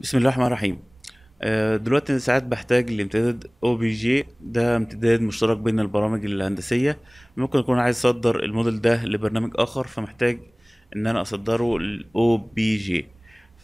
بسم الله الرحمن الرحيم. آه، دلوقتي أنا ساعات بحتاج لامتداد OBJ ده امتداد مشترك بين البرامج الهندسية. ممكن أكون عايز أصدر الموديل ده لبرنامج آخر فمحتاج إن أنا أصدره ال OBJ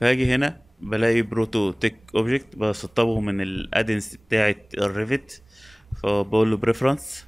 فهاجي هنا بلاقي ProtoTech object بسطبه من ال add-ins بتاعة ال Revit فبقول له preference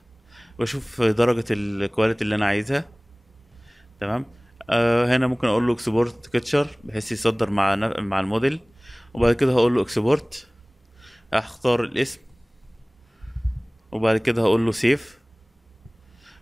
بشوف درجة ال quality اللي أنا عايزها. تمام؟ آه هنا ممكن أقول له export texture بحيث يصدر مع مع الموديل. وبعد كده هقول له export هختار الاسم. وبعد كده هقول له save.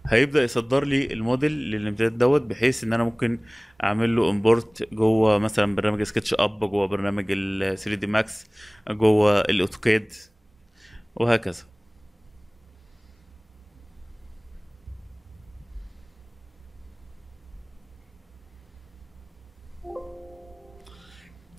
هيبدأ يصدر لي الموديل للامتداد دوت بحيث إن أنا ممكن أعمل له import جوه مثلا برنامج SketchUp جوه برنامج ال 3D Max جوه ال AutoCAD وهكذا.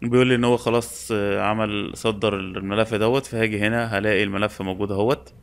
بيقول لي إن هو خلاص آه، عمل صدر الملف دوت فهاجي هنا هلاقي الملف موجود أهوت.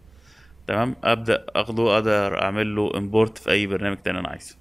تمام؟ أبدأ أخده أقدر أعمل له امبورت في أي برنامج تاني أنا عايزه.